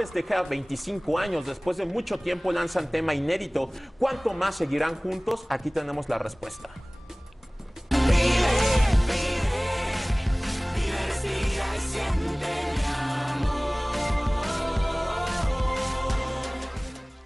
Festeja 25 años, después de mucho tiempo lanzan tema inédito. ¿Cuánto más seguirán juntos? Aquí tenemos la respuesta.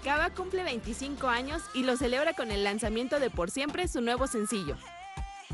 Cava cumple 25 años y lo celebra con el lanzamiento de Por Siempre, su nuevo sencillo.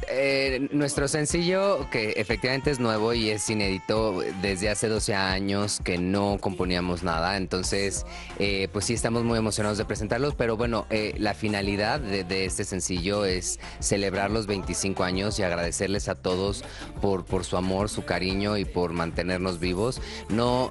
Eh, nuestro sencillo, que efectivamente es nuevo y es inédito desde hace 12 años que no componíamos nada, entonces eh, pues sí estamos muy emocionados de presentarlos, pero bueno, eh, la finalidad de, este sencillo es celebrar los 25 años y agradecerles a todos por, por su amor, su cariño y por mantenernos vivos, no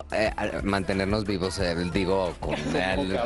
mantenernos vivos, digo,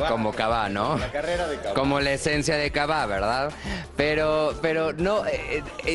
como, Cava, ¿no? La carrera de Cava. Como la esencia de Cava, ¿verdad? Pero, pero no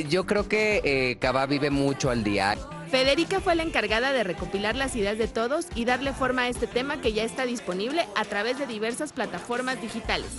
yo creo que eh, Cava vive mucho al día. Federica fue la encargada de recopilar las ideas de todos y darle forma a este tema que ya está disponible a través de diversas plataformas digitales.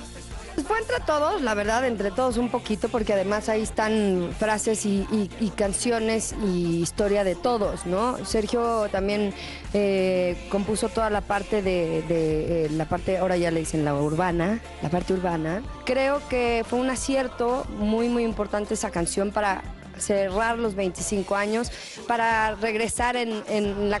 Pues fue entre todos, la verdad, entre todos un poquito, porque además ahí están frases y, canciones y historia de todos, ¿no? Sergio también eh, compuso toda la parte de, eh, la parte, ahora ya le dicen la urbana, la parte urbana. Creo que fue un acierto muy, muy importante esa canción para cerrar los 25 años, para regresar en, la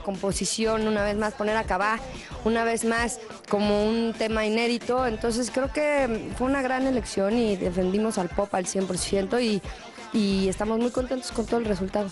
composición una vez más, poner a Cabá una vez más como un tema inédito. Entonces creo que fue una gran elección y defendimos al pop al 100% y, y estamos muy contentos con todo el resultado.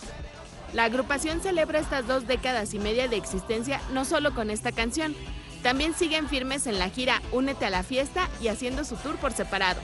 La agrupación celebra estas dos décadas y media de existencia no solo con esta canción, también siguen firmes en la gira Únete a la fiesta y haciendo su tour por separado.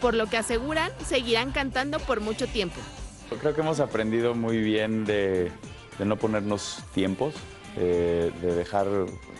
Por lo que aseguran, seguirán cantando por mucho tiempo. Creo que hemos aprendido muy bien de, no ponernos tiempos, eh, de dejar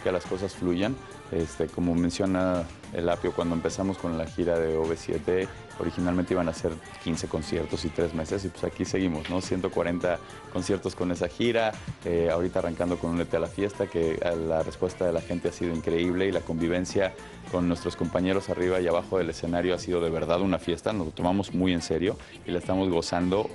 que las cosas fluyan. Este, como menciona el Apio, cuando empezamos con la gira de OV7, originalmente iban a ser 15 conciertos y 3 meses y pues aquí seguimos, ¿no? 140 conciertos con esa gira, eh, ahorita arrancando con un ET a la fiesta, que la respuesta de la gente ha sido increíble y la convivencia con nuestros compañeros arriba y abajo del escenario ha sido de verdad una fiesta, nos lo tomamos muy en serio y la estamos gozando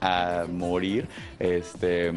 a morir. Este,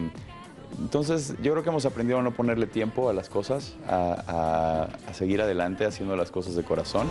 entonces, yo creo que hemos aprendido a no ponerle tiempo a las cosas, a, seguir adelante haciendo las cosas de corazón.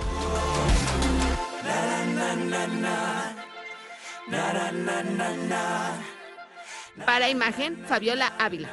Para imagen, Fabiola Ávila.